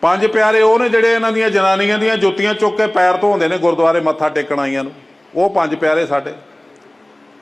ਪੰਜ ਪਿਆਰੇ ਉਹ ਨੇ ਜਿਹੜੇ ਇਹਨਾਂ ਦੀਆਂ ਜਨਾਨੀਆਂ ਦੀਆਂ ਜੁੱਤੀਆਂ ਚੁੱਕ ਕੇ ਪੈਰ ਧੋਂਦੇ ਨੇ ਗੁਰਦੁਆਰੇ ਮੱਥਾ ਟੇਕਣ ਆਈਆਂ ਨੂੰ। ਉਹ ਪੰਜ ਪਿਆਰੇ ਸਾਡੇ।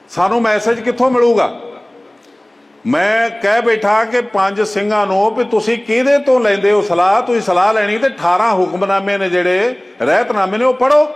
ਸਾਨੂੰ ਮੈਸੇਜ ਕਿੱਥੋਂ ਮਿਲੂਗਾ? ਮੈਂ ਕਹਿ ਬੈਠਾ ਕਿ ਪੰਜ ਸਿੰਘਾਂ ਨੂੰ ਵੀ ਤੁਸੀਂ ਕਿਹਦੇ ਤੋਂ ਲੈਂਦੇ ਹੋ ਸਲਾਹ? ਤੁਸੀਂ ਸਲਾਹ ਲੈਣੀ ਤੇ 18 ਹੁਕਮਨਾਮੇ ਨੇ ਜਿਹੜੇ ਰਹਿਤਨਾਮੇ ਨੇ, ਉਹ ਪੜੋ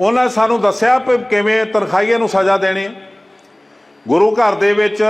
ਉਹਨਾਂ ਸਾਨੂੰ ਦੱਸਿਆ ਵੀ ਕਿਵੇਂ ਤਨਖਾਹੀਆਂ ਨੂੰ ਸਜ਼ਾ ਦੇਣੀ ਹੈ। ਗੁਰੂ ਘਰ ਦੇ ਵਿੱਚ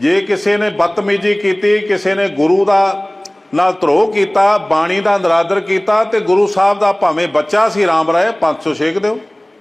ਜੇ ਕਿਸੇ ਨੇ ਬਦਤਮੀਜ਼ੀ ਕੀਤੀ, ਕਿਸੇ ਨੇ ਗੁਰੂ ਦਾ ਨਾਲ ਧਰੋਹ ਕੀਤਾ, ਬਾਣੀ ਦਾ ਨਰਾਦਰ ਕੀਤਾ ਤੇ ਗੁਰੂ ਸਾਹਿਬ ਦਾ ਭਾਵੇਂ ਬੱਚਾ ਸੀ, ਰਾਮ ਰਾਏ 500 ਛੇਕ ਦਿਓ।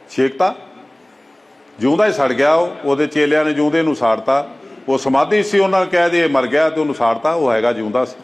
ਛੇਕਤਾ। ਜਿਉਂਦਾ ਹੀ ਸੜ ਗਿਆ ਉਹ, ਉਹਦੇ ਚੇਲਿਆਂ ਨੇ ਜਿਉਂਦੇ ਨੂੰ ਸਾੜਤਾ। ਉਹ ਸਮਾਧੀ ਸੀ, ਉਹਨਾਂ ਨੇ ਕਹਿ ਦੇ ਇਹ ਮਰ ਗਿਆ ਤੇ ਉਹਨੂੰ ਸਾੜਤਾ, ਉਹ ਹੈਗਾ ਜਿਉਂਦਾ ਸੀ।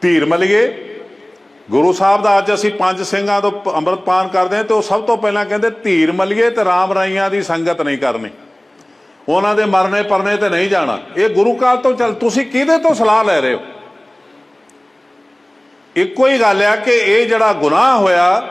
ਧੀਰ ਮਲੀਏ। ਗੁਰੂ ਸਾਹਿਬ ਦਾ ਅੱਜ ਅਸੀਂ ਪੰਜ ਸਿੰਘਾਂ ਤੋਂ ਪ- ਅੰਮ੍ਰਿਤ ਪਾਨ ਕਰਦੇ ਹਾਂ ਤੇ ਉਹ ਸਭ ਤੋਂ ਪਹਿਲਾਂ ਕਹਿੰਦੇ, ਧੀਰ ਮਲੀਏ ਤੇ ਰਾਮ ਰਾਈਆਂ ਦੀ ਸੰਗਤ ਨਹੀਂ ਕਰਨੀ। ਉਹਨਾਂ ਦੇ ਮਰਨੇ ਪਰਨੇ ਤੇ ਨਹੀਂ ਜਾਣਾ। ਇਹ ਗੁਰੂ ਕਾਲ ਤੋਂ ਚੱਲ, ਤੁਸੀਂ ਕਿਹਦੇ ਤੋਂ ਸਲਾਹ ਲੈ ਰਹੇ ਹੋ? ਇੱਕੋ ਹੀ ਗੱਲ ਆ ਕਿ ਇਹ ਜਿਹੜਾ ਗੁਨਾਹ ਹੋਇਆ,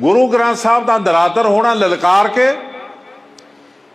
ਗੁਰੂ ਗ੍ਰੰਥ ਸਾਹਿਬ ਦਾ ਨਰਾਦਰ ਹੋਣਾ ਲਲਕਾਰ ਕੇ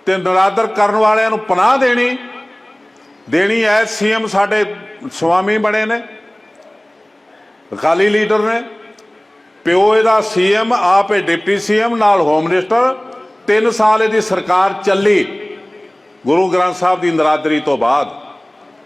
ਤੇ ਨਰਾਦਰ ਕਰਨ ਵਾਲਿਆਂ ਨੂੰ ਪਨਾਹ ਦੇਣੀ। ਦੇਣੀ ਐ, ਸੀਐਮ ਸਾਡੇ ਸੁਆਮੀ ਬਣੇ ਨੇ, ਅਕਾਲੀ ਲੀਡਰ ਨੇ, ਪਿਓ ਇਹਦਾ ਸੀਐਮ, ਆਪੇ ਡਿਪਟੀ ਸੀਐਮ, ਨਾਲ ਹੋਮ ਮਿਨਿਸਟਰ 3 ਸਾਲ ਇਹਦੀ ਸਰਕਾਰ ਚੱਲੀ। ਗੁਰੂ ਗ੍ਰੰਥ ਸਾਹਿਬ ਦੀ ਨਰਾਦਰੀ ਤੋਂ ਬਾਅਦ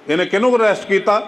ਇਹਨੇ ਕਿਹਨੂੰ ਅਰੈਸਟ ਕੀਤਾ?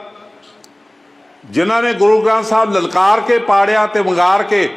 ਜਿਨ੍ਹਾਂ ਨੇ ਗੁਰੂ ਗ੍ਰੰਥ ਸਾਹਿਬ ਲਲਕਾਰ ਕੇ ਪਾੜਿਆ ਤੇ ਵੰਗਾਰ ਕੇ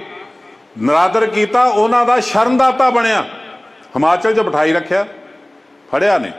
ਨਰਾਦਰ ਕੀਤਾ, ਉਹਨਾਂ ਦਾ ਸ਼ਰਮਦਾਤਾ ਬਣਿਆ। ਹਿਮਾਚਲ 'ਚ ਬਿਠਾਈ ਰੱਖਿਆ, ਫੜਿਆ ਨੇ।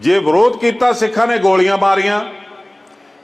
ਜੇ ਵਿਰੋਧ ਕੀਤਾ, ਸਿੱਖਾਂ ਨੇ ਗੋਲੀਆਂ ਮਾਰੀਆਂ।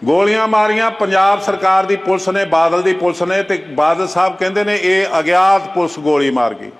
ਗੋਲੀਆਂ ਮਾਰੀਆਂ, ਪੰਜਾਬ ਸਰਕਾਰ ਦੀ ਪੁਲਿਸ ਨੇ, ਬਾਦਲ ਦੀ ਪੁਲਿਸ ਨੇ ਤੇ ਬਾਦਲ ਸਾਹਿਬ ਕਹਿੰਦੇ ਨੇ, ਇਹ ਅਗਿਆਤ ਪੁਲਿਸ ਗੋਲੀ ਮਾਰ ਗਈ।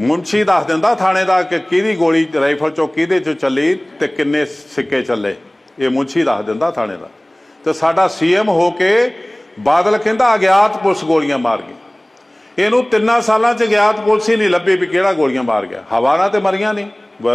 ਮੁੰਸ਼ੀ ਦੱਸ ਦਿੰਦਾ ਥਾਣੇ ਦਾ ਕਿ ਕਿਹਦੀ ਗੋਲੀ ਰਾਈਫਲ ਚੋਂ ਕਿਹਦੇ ਚੋਂ ਚੱਲੀ ਤੇ ਕਿੰਨੇ ਸਿੱਕੇ ਚੱਲੇ। ਇਹ ਮੁੰਸ਼ੀ ਦੱਸ ਦਿੰਦਾ ਥਾਣੇ ਦਾ। ਤੇ ਸਾਡਾ ਸੀਐਮ ਹੋ ਕੇ ਬਾਦਲ ਕਹਿੰਦਾ ਅਗਿਆਤ ਪੁਲਿਸ ਗੋਲੀਆਂ ਮਾਰ ਗਈ। ਇਹਨੂੰ ਤਿੰਨਾਂ ਸਾਲਾਂ ਚ ਅਗਿਆਤ ਪੁਲਿਸ ਹੀ ਨਹੀਂ ਲੱਭੀ ਵੀ ਕਿਹੜਾ ਗੋਲੀਆਂ ਮਾਰ ਗਿਆ। ਹਵਾ ਨਾਲ ਤੇ ਮਰੀਆਂ ਨਹੀਂ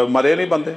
ਮਰੇ ਨਹੀਂ ਬੰਦੇ।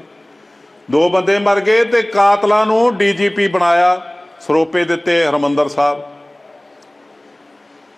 ਦੋ ਬੰਦੇ ਮਰ ਗਏ ਤੇ ਕਾਤਲਾਂ ਨੂੰ ਡੀਜੀਪੀ ਬਣਾਇਆ, ਸਰੋਪੇ ਦਿੱਤੇ ਹਰਮੰਦਰ ਸਾਹਿਬ।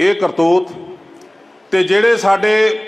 ਇਹ ਕਰਤੂਤ। ਤੇ ਜਿਹੜੇ ਸਾਡੇ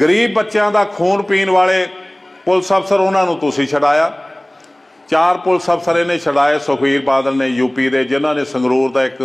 ਗਰੀਬ ਬੱਚਿਆਂ ਦਾ ਖੂਨ ਪੀਣ ਵਾਲੇ ਪੁਲਿਸ ਅਫਸਰ ਉਹਨਾਂ ਨੂੰ ਤੁਸੀਂ ਛਡਾਇਆ। ਚਾਰ ਪੁਲਿਸ ਅਫਸਰ ਇਹਨੇ ਛਡਾਏ, ਸੁਖਵੀਰ ਬਾਦਲ ਨੇ ਯੂਪੀ ਦੇ, ਜਿਨ੍ਹਾਂ ਨੇ ਸੰਗਰੂਰ ਦਾ ਇੱਕ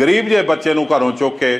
ਗਰੀਬ ਜਿਹੇ ਬੱਚੇ ਨੂੰ ਘਰੋਂ ਚੁੱਕ ਕੇ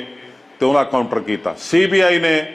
ਤੇ ਉਹਦਾ ਕਾਊਂਟਰ ਕੀਤਾ। ਸੀਬੀਆਈ ਨੇ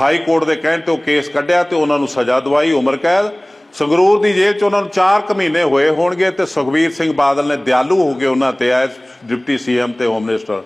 ਹਾਈ ਕੋਰਟ ਦੇ ਕਹਿਣ ਤੇ ਉਹ ਕੇਸ ਕੱਢਿਆ ਤੇ ਉਹਨਾਂ ਨੂੰ ਸਜ਼ਾ ਦਵਾਈ, ਉਮਰ ਕੈਦ। ਸੰਗਰੂਰ ਦੀ ਜੇਲ੍ਹ 'ਚ ਉਹਨਾਂ ਨੂੰ 4 ਮਹੀਨੇ ਹੋਏ ਹੋਣਗੇ ਤੇ ਸੁਖਵੀਰ ਸਿੰਘ ਬਾਦਲ ਨੇ ਦਿਆਲੂ ਹੋ ਕੇ ਉਹਨਾਂ ਤੇ ਆਏ, ਡਿਪਟੀ ਸੀਐਮ ਤੇ ਹੋਮ ਮਿਨਿਸਟਰ।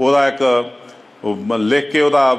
ਉਹਦਾ ਇੱਕ ਲਿਖ ਕੇ ਉਹਦਾ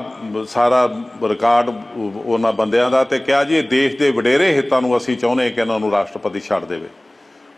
ਸਾਰਾ ਰਿਕਾਰਡ ਉਹਨਾਂ ਬੰਦਿਆਂ ਦਾ ਤੇ ਕਿਹਾ ਜੀ ਇਹ ਦੇਸ਼ ਦੇ ਵਡੇਰੇ ਹਿੱਤਾਂ ਨੂੰ ਅਸੀਂ ਚਾਹੁੰਦੇ ਕਿ ਇਹਨਾਂ ਨੂੰ ਰਾਸ਼ਟਰਪਤੀ ਛੱਡ ਦੇਵੇ।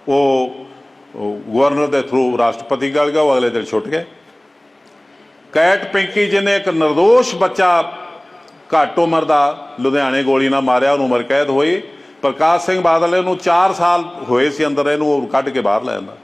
ਉਹ ਗਵਰਨਰ ਦੇ ਥਰੂ ਰਾਸ਼ਟਰਪਤੀ ਗੱਲ ਗਿਆ, ਉਹ ਅਗਲੇ ਦਿਨ ਛੁੱਟ ਗਏ। ਕੈਟ ਪਿੰਕੀ ਜਿਹਨੇ ਇੱਕ ਨਿਰਦੋਸ਼ ਬੱਚਾ ਘੱਟ ਉਮਰ ਦਾ ਲੁਧਿਆਣੇ ਗੋਲੀ ਨਾਲ ਮਾਰਿਆ, ਉਹਨੂੰ ਉਮਰ ਕੈਦ ਹੋਈ। ਪ੍ਰਕਾਸ਼ ਸਿੰਘ ਬਾਦਲ ਨੂੰ 4 ਸਾਲ ਹੋਏ ਸੀ ਅੰਦਰ, ਇਹਨੂੰ ਉਹ ਕੱਢ ਕੇ ਬਾਹਰ ਲੈ ਆਂਦਾ।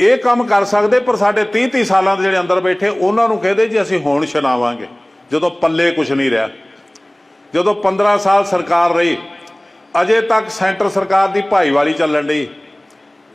ਇਹ ਕੰਮ ਕਰ ਸਕਦੇ, ਪਰ ਸਾਡੇ 30 30 ਸਾਲਾਂ ਦੇ ਜਿਹੜੇ ਅੰਦਰ ਬੈਠੇ, ਉਹਨਾਂ ਨੂੰ ਕਹਦੇ ਜੀ ਅਸੀਂ ਹੁਣ ਛਡਾਵਾਂਗੇ ਜਦੋਂ ਪੱਲੇ ਕੁਝ ਨਹੀਂ ਰਿਹਾ। ਜਦੋਂ 15 ਸਾਲ ਸਰਕਾਰ ਰਹੀ, ਅਜੇ ਤੱਕ ਸੈਂਟਰ ਸਰਕਾਰ ਦੀ ਭਾਈਵਾਲੀ ਚੱਲਣ ਡਈ।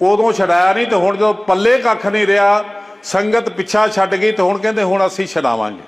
ਉਦੋਂ ਛਡਾਇਆ ਨਹੀਂ ਤੇ ਹੁਣ ਜਦੋਂ ਪੱਲੇ ਕੱਖ ਨਹੀਂ ਰਿਹਾ, ਸੰਗਤ ਪਿੱਛਾ ਛੱਡ ਗਈ ਤੇ ਹੁਣ ਕਹਿੰਦੇ ਹੁਣ ਅਸੀਂ ਛਡਾਵਾਂਗੇ।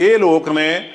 ਇਹ ਲੋਕ ਨੇ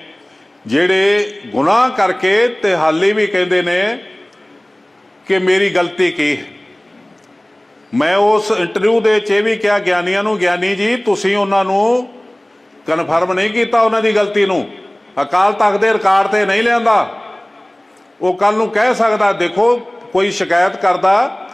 ਜਿਹੜੇ ਗੁਨਾਹ ਕਰਕੇ ਤੇ ਹਾਲੇ ਵੀ ਕਹਿੰਦੇ ਨੇ ਕਿ ਮੇਰੀ ਗਲਤੀ ਕੀ ਹੈ? ਮੈਂ ਉਸ ਇੰਟਰਵਿਊ ਦੇ ਵਿੱਚ ਇਹ ਵੀ ਕਿਹਾ, ਗਿਆਨੀਆਂ ਨੂੰ, ਗਿਆਨੀ ਜੀ, ਤੁਸੀਂ ਉਹਨਾਂ ਨੂੰ ਕਨਫਰਮ ਨਹੀਂ ਕੀਤਾ ਉਹਨਾਂ ਦੀ ਗਲਤੀ ਨੂੰ। ਅਕਾਲ ਤਖਤ ਦੇ ਰਿਕਾਰਡ ਤੇ ਨਹੀਂ ਲਿਆਂਦਾ। ਉਹ ਕੱਲ ਨੂੰ ਕਹਿ ਸਕਦਾ, ਦੇਖੋ, ਕੋਈ ਸ਼ਿਕਾਇਤ ਕਰਦਾ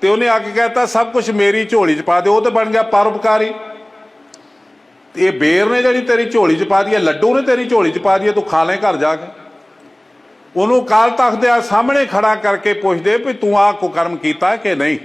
ਤੇ ਉਹਨੇ ਆ ਕੇ ਕਹਿਤਾ, ਸਭ ਕੁਝ ਮੇਰੀ ਝੋਲੀ 'ਚ ਪਾ ਦਿਓ, ਉਹ ਤੇ ਬਣ ਗਿਆ ਪਰਉਪਕਾਰੀ। ਤੇ ਇਹ ਬੇਰ ਨੇ ਜਿਹੜੀ ਤੇਰੀ ਝੋਲੀ 'ਚ ਪਾ ਦਈਏ ਲੱਡੂ ਨੇ ਤੇਰੀ ਝੋਲੀ 'ਚ ਪਾ ਦਈਏ ਤੂੰ ਖਾ ਲੈ ਘਰ ਜਾ ਕੇ। ਉਹਨੂੰ ਕਾਲ ਤਖਤ ਦੇ ਸਾਹਮਣੇ ਖੜਾ ਕਰਕੇ ਪੁੱਛਦੇ ਵੀ ਤੂੰ ਆਹ ਕੋ ਕਰਮ ਕੀਤਾ ਕਿ ਨਹੀਂ?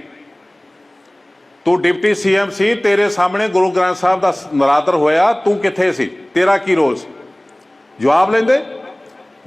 ਤੂੰ ਡਿਪਟੀ ਸੀਐਮ ਸੀ, ਤੇਰੇ ਸਾਹਮਣੇ ਗੁਰੂ ਗ੍ਰੰਥ ਸਾਹਿਬ ਦਾ ਨਰਾਦਰ ਹੋਇਆ, ਤੂੰ ਕਿੱਥੇ ਸੀ? ਤੇਰਾ ਕੀ ਰੋਲ ਸੀ? ਜਵਾਬ ਲੈਂਦੇ?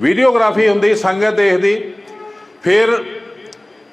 ਵੀਡੀਓਗ੍ਰਾਫੀ ਹੁੰਦੀ, ਸੰਗਤ ਦੇਖਦੀ, ਫਿਰ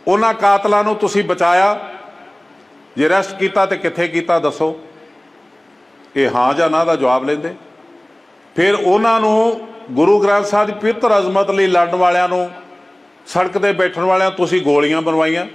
ਉਹਨਾਂ ਕਾਤਲਾਂ ਨੂੰ ਤੁਸੀਂ ਬਚਾਇਆ। ਜੇ ਅਰੈਸਟ ਕੀਤਾ ਤੇ ਕਿੱਥੇ ਕੀਤਾ, ਦੱਸੋ। ਇਹ ਹਾਂ ਜਾਂ ਨਾ ਦਾ ਜਵਾਬ ਲੈਂਦੇ। ਫਿਰ ਉਹਨਾਂ ਨੂੰ ਗੁਰੂ ਗ੍ਰੰਥ ਸਾਹਿਬ ਦੀ ਪਵਿੱਤਰ ਅਜ਼ਮਤ ਲਈ ਲੜਨ ਵਾਲਿਆਂ ਨੂੰ, ਸੜਕ ਤੇ ਬੈਠਣ ਵਾਲਿਆਂ ਤੁਸੀਂ ਗੋਲੀਆਂ ਬਣਵਾਈਆਂ।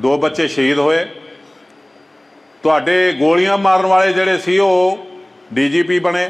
ਦੋ ਬੱਚੇ ਸ਼ਹੀਦ ਹੋਏ। ਤੁਹਾਡੇ ਗੋਲੀਆਂ ਮਾਰਨ ਵਾਲੇ ਜਿਹੜੇ ਸੀ ਉਹ ਡੀਜੀਪੀ ਬਣੇ।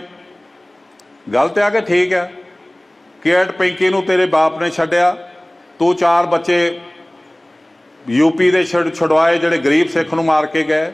ਗਲਤ ਆ ਕੇ ਠੀਕ ਹੈ ਕੇਟ ਪੈਂਕੀ ਨੂੰ ਤੇਰੇ ਬਾਪ ਨੇ ਛੱਡਿਆ। ਤੂੰ ਚਾਰ ਬੱਚੇ ਯੂਪੀ ਦੇ ਛੜ ਛੁਡਵਾਏ ਜਿਹੜੇ ਗਰੀਬ ਸਿੱਖ ਨੂੰ ਮਾਰ ਕੇ ਗਏ।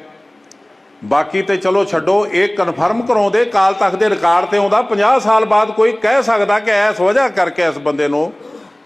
ਬਾਕੀ ਤੇ ਚਲੋ ਛੱਡੋ, ਇਹ ਕਨਫਰਮ ਕਰਾਉਂਦੇ ਕਾਲ ਤੱਕ ਦੇ ਰਿਕਾਰਡ ਤੇ ਆਉਂਦਾ। 50 ਸਾਲ ਬਾਅਦ ਕੋਈ ਕਹਿ ਸਕਦਾ ਕਿ ਇਸ ਵਜ੍ਹਾ ਕਰਕੇ ਇਸ ਬੰਦੇ ਨੂੰ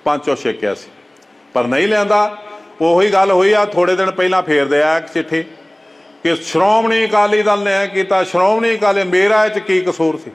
ਪੰਚੋ ਛੇਕਿਆ ਸੀ। ਪਰ ਨਹੀਂ ਲੈਂਦਾ ਉਹੀ ਗੱਲ ਹੋਈ ਆ ਥੋੜੇ ਦਿਨ ਪਹਿਲਾਂ ਫੇਰਦੇ ਆ ਇੱਕ ਚਿੱਠੀ। ਕਿ ਸ਼੍ਰੋਮਣੀ ਅਕਾਲੀ ਦਲ ਨੇ ਇਹ ਕੀਤਾ, ਸ਼੍ਰੋਮਣੀ ਅਕਾਲੀ ਮੇਰਾ ਇਹ ਚ ਕੀ ਕਸੂਰ ਸੀ?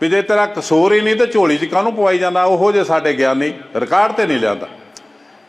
ਵੀ ਜੇ ਤੇਰਾ ਕਸੂਰ ਹੀ ਨਹੀਂ ਤੇ ਝੋਲੀ 'ਚ ਕਾਹਨੂੰ ਪਵਾਈ ਜਾਂਦਾ? ਉਹੋ ਜੇ ਸਾਡੇ ਗਿਆਨੀ ਰਿਕਾਰਡ ਤੇ ਨਹੀਂ ਲਿਆਂਦਾ।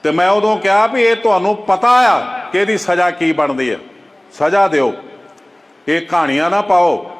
ਤੇ ਮੈਂ ਉਦੋਂ ਕਿਹਾ ਵੀ ਇਹ ਤੁਹਾਨੂੰ ਪਤਾ ਆ ਕਿ ਇਹਦੀ ਸਜ਼ਾ ਕੀ ਬਣਦੀ ਹੈ ਸਜ਼ਾ ਦਿਓ। ਇਹ ਕਹਾਣੀਆਂ ਨਾ ਪਾਓ।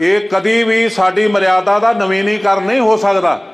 ਇਹ ਕਦੀ ਵੀ ਸਾਡੀ ਮਰਿਆਦਾ ਦਾ ਨਵੀਨੀਕਰਨ ਨਹੀਂ ਹੋ ਸਕਦਾ।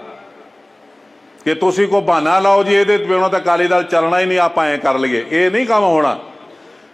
ਕਿ ਤੁਸੀਂ ਕੋ ਬਹਾਨਾ ਲਾਓ ਜੀ, ਇਹਦੇ ਬਿਨਾਂ ਤਾਂ ਅਕਾਲੀ ਦਲ ਚੱਲਣਾ ਹੀ ਨਹੀਂ, ਆਪਾਂ ਐ ਕਰ ਲਈਏ। ਇਹ ਨਹੀਂ ਕੰਮ ਹੋਣਾ।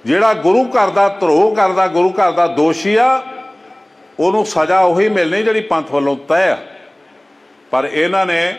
ਜਿਹੜਾ ਗੁਰੂ ਘਰ ਦਾ ਧਰੋਹ ਕਰਦਾ, ਗੁਰੂ ਘਰ ਦਾ ਦੋਸ਼ੀ ਆ, ਉਹਨੂੰ ਸਜ਼ਾ ਉਹੀ ਮਿਲਣੀ ਜਿਹੜੀ ਪੰਥ ਵੱਲੋਂ ਤੈਅ ਆ। ਪਰ ਇਹਨਾਂ ਨੇ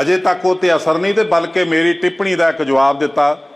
ਅਜੇ ਤੱਕ ਉਹ ਤੇ ਅਸਰ ਨਹੀਂ ਤੇ ਬਲਕਿ ਮੇਰੀ ਟਿੱਪਣੀ ਦਾ ਇੱਕ ਜਵਾਬ ਦਿੱਤਾ।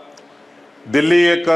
ਦਿੱਲੀ ਇੱਕ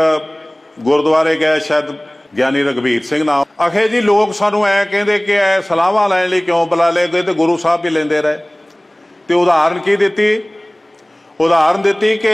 ਗੁਰਦੁਆਰੇ ਗਏ ਸ਼ਾਇਦ ਗਿਆਨੀ ਰਗਵੀਰ ਸਿੰਘ ਨਾਮ। ਅਖੇ ਜੀ, ਲੋਕ ਸਾਨੂੰ ਐ ਕਹਿੰਦੇ ਕਿ ਐ ਸਲਾਹਾਂ ਲੈਣ ਲਈ ਕਿਉਂ ਬੁਲਾ ਲਏ ਗਏ ਤੇ ਗੁਰੂ ਸਾਹਿਬ ਵੀ ਲੈਂਦੇ ਰਹੇ। ਤੇ ਉਦਾਹਰਨ ਕੀ ਦਿੱਤੀ? ਉਦਾਹਰਨ ਦਿੱਤੀ ਕਿ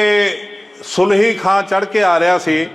ਸੁਲਹੀ ਖਾਂ ਚੜ ਕੇ ਆ ਰਿਹਾ ਸੀ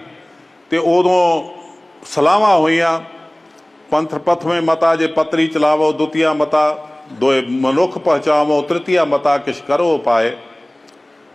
ਤੇ ਉਦੋਂ ਸਲਾਹਾਂ ਹੋਈਆਂ, ਪੰਥ ਪਥਵੇਂ ਮਤਾ ਜੇ ਪਤਰੀ ਚਲਾਵੋ, ਦੁਤੀਆ ਮਤਾ ਦੋਏ ਮਨੁੱਖ ਪਹਚਾਵੋ, ਤ੍ਰਿਤੀਆ ਮਤਾ ਕਿਛ ਕਰੋ ਪਾਏ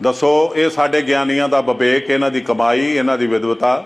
ਦੱਸੋ, ਇਹ ਸਾਡੇ ਗਿਆਨੀਆਂ ਦਾ ਵਿਵੇਕ, ਇਹਨਾਂ ਦੀ ਕਮਾਈ, ਇਹਨਾਂ ਦੀ ਵਿਦਵਤਾ।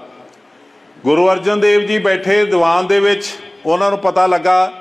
ਗੁਰੂ ਅਰਜਨ ਦੇਵ ਜੀ ਬੈਠੇ ਦੀਵਾਨ ਦੇ ਵਿੱਚ, ਉਹਨਾਂ ਨੂੰ ਪਤਾ ਲੱਗਾ,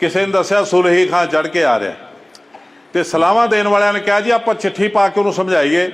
ਕਿਸੇ ਨੇ ਦੱਸਿਆ ਸੁਲਹੀ ਖਾਂ ਚੜ ਕੇ ਆ ਰਿਹਾ। ਤੇ ਸਲਾਹਾਂ ਦੇਣ ਵਾਲਿਆਂ ਨੇ ਕਿਹਾ, ਜੀ, ਆਪਾਂ ਚਿੱਠੀ ਪਾ ਕੇ ਉਹਨੂੰ ਸਮਝਾਈਏ।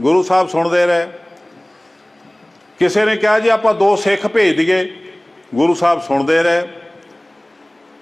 ਗੁਰੂ ਸਾਹਿਬ ਸੁਣਦੇ ਰਹੇ। ਕਿਸੇ ਨੇ ਕਿਹਾ ਜੀ ਆਪਾਂ ਦੋ ਸਿੱਖ ਭੇਜ ਦਈਏ। ਗੁਰੂ ਸਾਹਿਬ ਸੁਣਦੇ ਰਹੇ।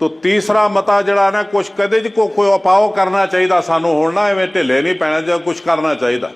ਤੋ ਤੀਸਰਾ ਮਤਾ ਜਿਹੜਾ ਨਾ, ਕੁਛ ਕਦੇ ਜੀ ਕੋ ਕੋਈ ਉਪਾਅ ਕਰਨਾ ਚਾਹੀਦਾ, ਸਾਨੂੰ ਹੁਣ ਨਾ ਐਵੇਂ ਢਿੱਲੇ ਨਹੀਂ ਪੈਣਾ ਜਾਂ ਕੁਝ ਕਰਨਾ ਚਾਹੀਦਾ।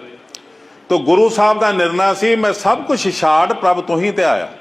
ਤੋ ਗੁਰੂ ਸਾਹਿਬ ਦਾ ਨਿਰਣਾ ਸੀ, ਮੈਂ ਸਭ ਕੁਝ ਛਾੜ ਪ੍ਰਭ ਤੋਂ ਹੀ ਤੇ ਆਇਆ।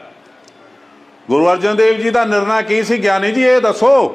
ਗੁਰੂ ਅਰਜਨ ਦੇਵ ਜੀ ਦਾ ਨਿਰਣਾ ਕੀ ਸੀ ਗਿਆਨੀ ਜੀ, ਇਹ ਦੱਸੋ।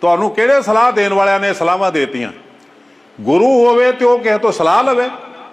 ਤੁਹਾਨੂੰ ਕਿਹੜੇ ਸਲਾਹ ਦੇਣ ਵਾਲਿਆਂ ਨੇ ਸਲਾਹਾਂ ਦੇਤੀਆਂ? ਗੁਰੂ ਹੋਵੇ ਤੇ ਉਹ ਕਿਸੇ ਤੋਂ ਸਲਾਹ ਲਵੇ।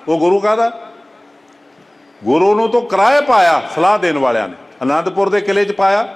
ਉਹ ਗੁਰੂ ਕਾਹਦਾ? ਗੁਰੂ ਨੂੰ ਤੋਂ ਕਿਰਾਏ ਪਾਇਆ ਸਲਾਹ ਦੇਣ ਵਾਲਿਆਂ ਨੇ। ਅਨੰਦਪੁਰ ਦੇ ਕਿਲੇ 'ਚ ਪਾਇਆ।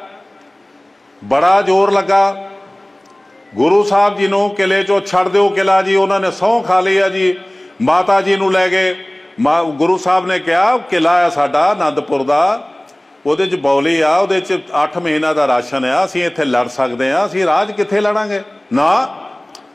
ਬੜਾ ਜ਼ੋਰ ਲੱਗਾ। ਗੁਰੂ ਸਾਹਿਬ ਜੀ ਨੂੰ ਕਿਲੇ 'ਚੋਂ ਛੱਡ ਦਿਓ ਕਿਲਾ ਜੀ, ਉਹਨਾਂ ਨੇ ਸਹੁੰ ਖਾ ਲਈ ਆ ਜੀ। ਮਾਤਾ ਜੀ ਨੂੰ ਲੈ ਗਏ। ਮਾ- ਗੁਰੂ ਸਾਹਿਬ ਨੇ ਕਿਹਾ ਕਿਲਾ ਆ ਸਾਡਾ ਅਨੰਦਪੁਰ ਦਾ। ਉਹਦੇ 'ਚ ਬੌਲੀ ਆ, ਉਹਦੇ 'ਚ 8 ਮਹੀਨਾ ਦਾ ਰਾਸ਼ਨ ਆ। ਅਸੀਂ ਇੱਥੇ ਲੜ ਸਕਦੇ ਆ। ਅਸੀਂ ਰਾਜ ਕਿੱਥੇ ਲੜਾਂਗੇ? ਨਾ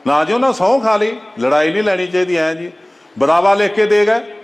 ਨਾ ਜੀ, ਉਹਨਾਂ ਸਹੁੰ ਖਾ ਲਈ। ਲੜਾਈ ਨਹੀਂ ਲੈਣੀ ਚਾਹੀਦੀ ਐ ਜੀ। ਬਦਾਵਾ ਲਿਖ ਕੇ ਦੇ ਗਏ।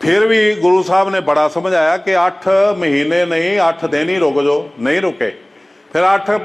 ਫਿਰ ਵੀ ਗੁਰੂ ਸਾਹਿਬ ਨੇ ਬੜਾ ਸਮਝਾਇਆ ਕਿ 8 ਮਹੀਨੇ ਨਹੀਂ 8 ਦਿਨ ਹੀ ਰੁਕ ਜਾਓ, ਨਹੀਂ ਰੁਕੇ। ਫਿਰ 8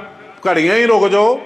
ਘੜੀਆਂ ਹੀ ਰੁਕ ਜਾਓ,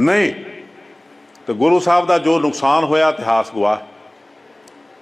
ਨਹੀਂ। ਤੇ ਗੁਰੂ ਸਾਹਿਬ ਦਾ ਜੋ ਨੁਕਸਾਨ ਹੋਇਆ, ਇਤਿਹਾਸ ਗਵਾਹ।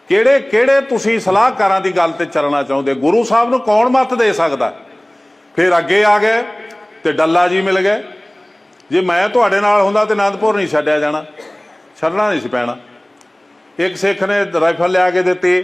ਕਿਹੜੇ ਕਿਹੜੇ ਤੁਸੀਂ ਸਲਾਹਕਾਰਾਂ ਦੀ ਗੱਲ ਤੇ ਚੱਲਣਾ ਚਾਹੁੰਦੇ? ਗੁਰੂ ਸਾਹਿਬ ਨੂੰ ਕੌਣ ਮੱਤ ਦੇ ਸਕਦਾ? ਫਿਰ ਅੱਗੇ ਆ ਗਏ ਤੇ ਡੱਲਾ ਜੀ ਮਿਲ ਗਏ। ਜੇ ਮੈਂ ਤੁਹਾਡੇ ਨਾਲ ਹੁੰਦਾ ਤੇ ਆਨੰਦਪੁਰ ਨਹੀਂ ਛੱਡਿਆ ਜਾਣਾ। ਛੱਡਣਾ ਨਹੀਂ ਸੀ ਪੈਣਾ। ਇੱਕ ਸਿੱਖ ਨੇ ਰਾਈਫਲ ਲਿਆ ਕੇ ਦਿੱਤੀ।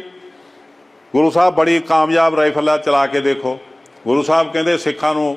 ਗੁਰੂ ਸਾਹਿਬ ਬੜੀ ਕਾਮਯਾਬ ਰਾਈਫਲ ਆ, ਚਲਾ ਕੇ ਦੇਖੋ। ਗੁਰੂ ਸਾਹਿਬ ਕਹਿੰਦੇ ਸਿੱਖਾਂ ਨੂੰ,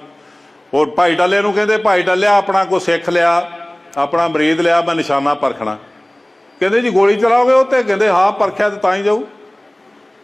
ਹੋਰ ਭਾਈ ਡੱਲੇ ਨੂੰ ਕਹਿੰਦੇ, ਭਾਈ ਡੱਲਿਆ, ਆਪਣਾ ਕੋ ਸਿੱਖ ਲਿਆ, ਆਪਣਾ ਮਰੀਦ ਲਿਆ, ਮੈਂ ਨਿਸ਼ਾਨਾ ਪਰਖਣਾ। ਕਹਿੰਦੇ ਜੀ, ਗੋਲੀ ਚਲਾਓਗੇ ਉਹ ਤੇ ਕਹਿੰਦੇ, ਹਾਂ, ਪਰਖਿਆ ਤੇ ਤਾਂ ਹੀ ਜਾਊ।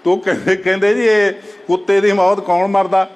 ਤੂੰ ਕਹਿੰਦੇ ਕਹਿੰਦੇ ਜੀ, ਇਹ ਕੁੱਤੇ ਦੀ ਮੌਤ ਕੌਣ ਮਰਦਾ?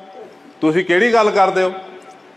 ਤੁਸੀਂ ਕਿਹੜੀ ਗੱਲ ਕਰਦੇ ਹੋ?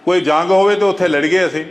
ਕੋਈ ਜੰਗ ਹੋਵੇ ਤੇ ਉੱਥੇ ਲੜ ਗਏ ਅਸੀਂ।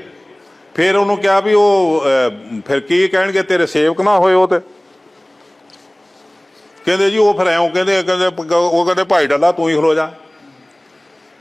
ਫਿਰ ਉਹਨੂੰ ਕਿਹਾ ਵੀ ਉਹ ਫਿਰ ਕੀ ਕਹਿਣਗੇ, ਤੇਰੇ ਸੇਵਕ ਨਾ ਹੋਏ ਉਹ ਤੇ। ਕਹਿੰਦੇ ਜੀ, ਉਹ ਫਿਰ ਐਂ ਕਹਿੰਦੇ ਕਹਿੰਦੇ, ਉਹ ਕਹਿੰਦੇ, ਭਾਈ ਡੱਲਾ, ਤੂੰ ਹੀ ਖਲੋ ਜਾ।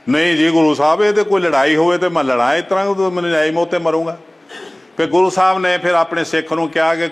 ਨਹੀਂ ਜੀ, ਗੁਰੂ ਸਾਹਿਬ, ਇਹ ਤੇ ਕੋਈ ਲੜਾਈ ਹੋਵੇ ਤੇ ਮੈਂ ਲੜਾਂ ਇਸ ਤਰ੍ਹਾਂ ਮੈਨੂੰ ਨਿਆਈ ਮੋਤੇ ਤੇ ਮਰੂੰਗਾ। ਫਿਰ ਗੁਰੂ ਸਾਹਿਬ ਨੇ ਫਿਰ ਆਪਣੇ ਸਿੱਖ ਨੂੰ ਕਿਹਾ ਕਿ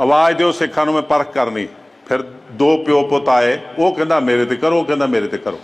ਆਵਾਜ਼ ਦਿਓ ਸਿੱਖਾਂ ਨੂੰ, ਮੈਂ ਪਰਖ ਕਰਨੀ। ਫਿਰ ਦੋ ਪਿਓ ਪੁੱਤ ਆਏ, ਉਹ ਕਹਿੰਦਾ, ਮੇਰੇ ਤੇ ਕਰੋ, ਉਹ ਕਹਿੰਦਾ, ਮੇਰੇ ਤੇ ਕਰੋ।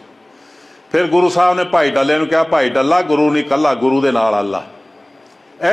ਫਿਰ ਗੁਰੂ ਸਾਹਿਬ ਨੇ ਭਾਈ ਡੱਲੇ ਨੂੰ ਕਿਹਾ, ਭਾਈ ਡੱਲਾ, ਗੁਰੂ ਨਹੀਂ ਕੱਲਾ, ਗੁਰੂ ਦੇ ਨਾਲ ਅੱਲਾ।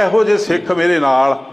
ਇਹੋ ਜਿਹੇ ਸਿੱਖ ਮੇਰੇ ਨਾਲ,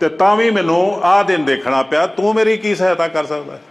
ਤੇ ਤਾਂ ਵੀ ਮੈਨੂੰ ਆਹ ਦਿਨ ਦੇਖਣਾ ਪਿਆ, ਤੂੰ ਮੇਰੀ ਕੀ ਸਹਾਇਤਾ ਕਰ ਸਕਦਾ? ਹੈ?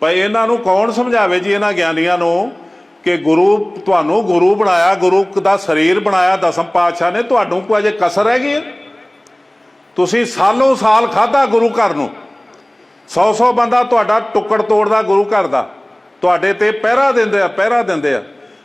ਭਾਈ, ਇਹਨਾਂ ਨੂੰ ਕੌਣ ਸਮਝਾਵੇ ਜੀ, ਇਹਨਾਂ ਗਿਆਨੀਆਂ ਨੂੰ ਕਿ ਗੁਰੂ ਤੁਹਾਨੂੰ ਗੁਰੂ ਬਣਾਇਆ, ਗੁਰੂ ਦਾ ਸਰੀਰ ਬਣਾਇਆ, ਦਸਮ ਪਾਤਸ਼ਾਹ ਨੇ, ਤੁਹਾਨੂੰ ਕੋਈ ਅਜੇ ਕਸਰ ਹੈਗੀ ਹੈ? ਤੁਸੀਂ ਸਾਲੋਂ ਸਾਲ ਖਾਦਾ ਗੁਰੂ ਘਰ ਨੂੰ। 100-100 ਬੰਦਾ ਤੁਹਾਡਾ ਟੁੱਕੜ ਤੋੜਦਾ ਗੁਰੂ ਘਰ ਦਾ। ਤੁਹਾਡੇ ਤੇ ਪਹਿਰਾ ਦਿੰਦੇ ਆ, ਪਹਿਰਾ ਦਿੰਦੇ ਆ।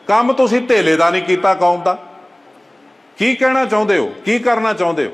ਕੰਮ ਤੁਸੀਂ ਧੇਲੇ ਦਾ ਨਹੀਂ ਕੀਤਾ ਕੌਮ ਦਾ। ਕੀ ਕਹਿਣਾ ਚਾਹੁੰਦੇ ਹੋ? ਕੀ ਕਰਨਾ ਚਾਹੁੰਦੇ ਹੋ?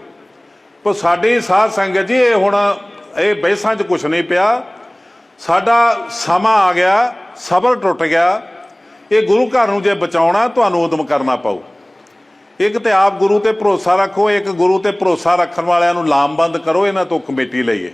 ਪਰ ਸਾਡੀ ਸਾਧ ਸੰਗਤ ਜੀ, ਇਹ ਹੁਣ ਇਹ ਬਹਿਸਾਂ 'ਚ ਕੁਝ ਨਹੀਂ ਪਿਆ। ਸਾਡਾ ਸਮਾਂ ਆ ਗਿਆ, ਸਬਰ ਟੁੱਟ ਗਿਆ। ਇਹ ਗੁਰੂ ਘਰ ਨੂੰ ਜੇ ਬਚਾਉਣਾ, ਤੁਹਾਨੂੰ ਉਦਮ ਕਰਨਾ ਪਊ। ਇੱਕ ਤੇ ਆਪ ਗੁਰੂ ਤੇ ਭਰੋਸਾ ਰੱਖੋ, ਇੱਕ ਗੁਰੂ ਤੇ ਭਰੋਸਾ ਰੱਖਣ ਵਾਲਿਆਂ ਨੂੰ ਲਾਮਬੰਦ ਕਰੋ, ਇਹਨਾਂ ਤੋਂ ਕਮੇਟੀ ਲਈਏ।